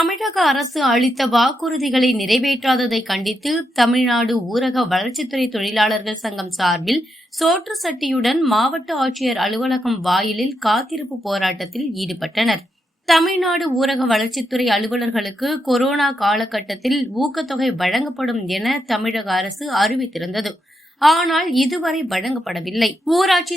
தமிழக அரசு அளித்த வாக்குறுதிகளை நிறைவேற்றாததை கண்டித்து தமிழ்நாடு ஊரக வளர்ச்சித்துறை தொழிலாளர்கள் சங்கம் சார்பில் சோற்று சட்டியுடன் மாவட்ட ஆட்சியர் அலுவலகம் வாயிலில் காத்திருப்பு போராட்டத்தில் ஈடுபட்டனர். தமிழ்நாடு ஊரக வளர்ச்சித்துறை அலுவலர்களுக்கு கொரோனா காலகட்டத்தில் ஊக்கத்தொகை வழங்கப்படும் என தமிழக அரசு அறிவித்திருந்தது. ஆனால் இதுவரை வழங்கப்படவில்லை. ஊராட்சி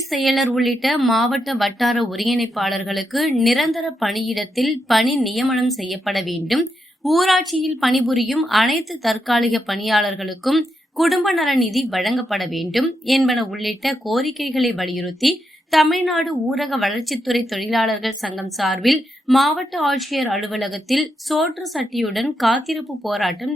செயலர் உள்ளிட்ட மாவட்ட வட்டார ஒருங்கிணைப்பாளர்களுக்கு நிரந்தர பணியிடத்தில் பணி நியமனம் செய்யப்பட வேண்டும். ஊராட்சியில் பணிபுரியும் அனைத்து தற்காலிக பணியாளர்களுக்கும் குடும்ப நல நிதி வழங்கப்பட வேண்டும் என்பன உள்ளிட்ட கோரிக்கைகளை வலியுறுத்தி தமிழ்நாடு ஊரக வளர்ச்சித்துறை தொழிலாளர்கள் சங்கம் சார்பில் மாவட்ட ஆட்சியர் அலுவலகத்தில் சோற்று சட்டியுடன் காத்திருப்பு போராட்டம்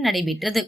நடைபெற்றது.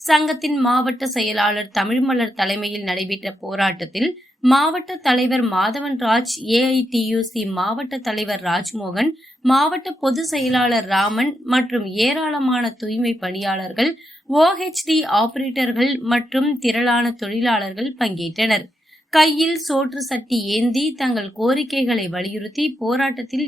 சங்கத்தின் மாவட்ட செயலாளர் தமிழ்மலர் தலைமையில் நடைபெற்ற போராட்டத்தில் மாவட்ட தலைவர் மாதவன் ராஜ் ஏஐடியூசி மாவட்ட தலைவர் ராஜ்மோகன் மாவட்ட பொது செயலாளர் ராமன் மற்றும் ஏராளமான தூய்மை பணியாளர்கள் ஓஹெச்டி ஆபரேட்டர்கள் மற்றும் திரளான தொழிலாளர்கள் பங்கேற்றனர். கையில் சோற்று சட்டி ஏந்தி தங்கள் கோரிக்கைகளை வலியுறுத்தி போராட்டத்தில்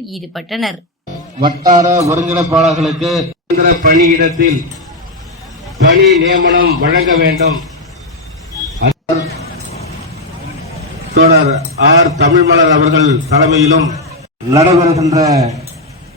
ஈடுபட்டனர். வட்டார ஒருங்கிணைப்பாளர்களுக்கு பணியிடத்தில் பணி நியமனம் வழங்க வேண்டும். தோழர் ஆர் தமிழ்மலர் அவர்கள் தலைமையிலும் நடைபெறுகின்ற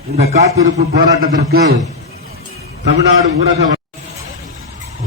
இந்த காத்திருப்பு போராட்டத்திற்கு தமிழ்நாடு ஊரக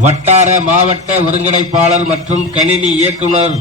வட்டார மாவட்ட ஒருங்கிணைப்பாளர் மற்றும் கணினி இயக்குனர்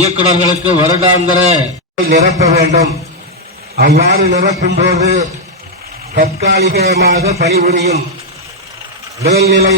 இயக்குநர்களுக்கு வருடாந்திர நிரப்ப வேண்டும். அவ்வாறு நிரப்பும் போது தற்காலிகமாக பணிபுரியும் மேல்நிலை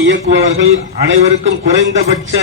இயக்குபவர்கள் அனைவருக்கும் குறைந்தபட்ச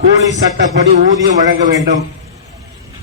கூலி சட்டப்படி ஊதியம் வழங்க வேண்டும்.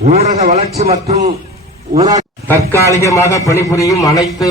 ஊரக வளர்ச்சி மற்றும் ஊராட்சி தற்காலிகமாக பணிபுரியும் அனைத்து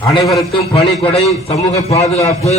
அனைவருக்கும் பணிக்கொடை சமூக பாதுகாப்பு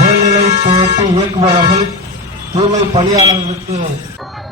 மேல்நிலை இயக்குபவர்கள் தூய்மை பணியாளர்களுக்கு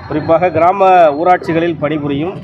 குறிப்பாக கிராம ஊராட்சிகளில் பணிபுரியும்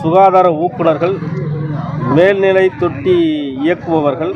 சுகாதார ஊக்குனர்கள் மேல்நிலை தொட்டி இயக்குபவர்கள்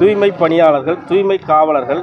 தூய்மை பணியாளர்கள் தூய்மை காவலர்கள்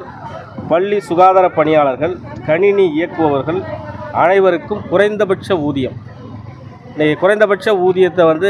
பள்ளி சுகாதார பணியாளர்கள் கணினி இயக்குபவர்கள் அனைவருக்கும் குறைந்தபட்ச ஊதியம். இன்றைக்கி குறைந்தபட்ச ஊதியத்தை வந்து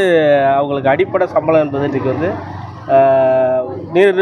அவங்களுக்கு அடிப்படை சம்பளம் என்பது இன்றைக்கி வந்து நீர்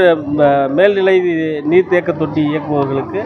மேல்நிலை நீர்த்தேக்க தொட்டி இயக்குபவர்களுக்கு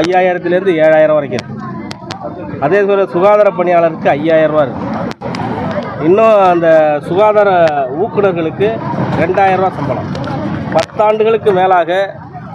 ஐயாயிரத்துலேருந்து ஏழாயிரம் வரைக்கும் இருக்குது அதே போல் சுகாதார பணியாளருக்கு ஐயாயிரம் ரூபா இருக்குது இன்னும் அந்த சுகாதார ஊக்குநர்களுக்கு ரெண்டாயிரரூவா சம்பளம். பத்தாண்டுகளுக்கு மேலாக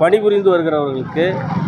பணிபுரிந்து வருகிறவர்களுக்கு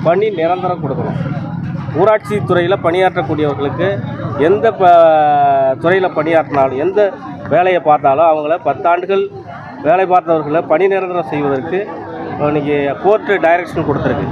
பணி நிரந்தரம் கொடுக்கணும். ஊராட்சி துறையில் பணியாற்றக்கூடியவர்களுக்கு எந்த ப துறையில் பணியாற்றினாலும் எந்த வேலையை பார்த்தாலும் அவங்கள பத்தாண்டுகள் வேலை பார்த்தவர்களை பணி நிரந்தரம் செய்வதற்கு இன்னைக்கு கோர்ட்டு டைரக்ஷன் கொடுத்துருக்கு.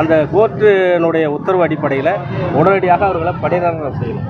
அந்த கோர்ட்டினுடைய உத்தரவு அடிப்படையில் உடனடியாக அவர்களை பணி நிரந்தரம் செய்யணும்.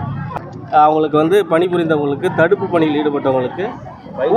அவங்களுக்கு வந்து பணிபுரிந்தவங்களுக்கு தடுப்பு பணியில் ஈடுபட்டவங்களுக்கு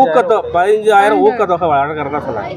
ஊக்கத்தொகை பதினஞ்சாயிரம் ஊக்கத்தொகை வழங்குறதா சொன்னாங்க.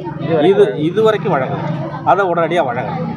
இது இது வரைக்கும் வழங்கல. அதை உடனடியாக வழங்கணும்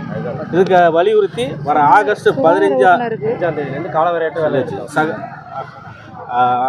இதுக்கு வலியுறுத்தி வர ஆகஸ்ட் பதினஞ்சா அஞ்சாம் தேதியிலேருந்து காலவரையற்ற வேலை சக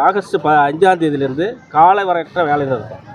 ஆகஸ்ட் ப அஞ்சாம் தேதியிலேருந்து காலவரையற்ற வேலை நிறுத்தம்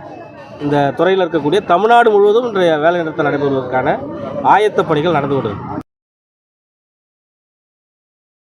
இந்த துறையில் இருக்கக்கூடிய தமிழ்நாடு முழுவதும் இன்றைய வேலை நிறுத்தம் நடைபெறுவதற்கான ஆயத்த பணிகள் நடந்து கொண்டிருக்கு.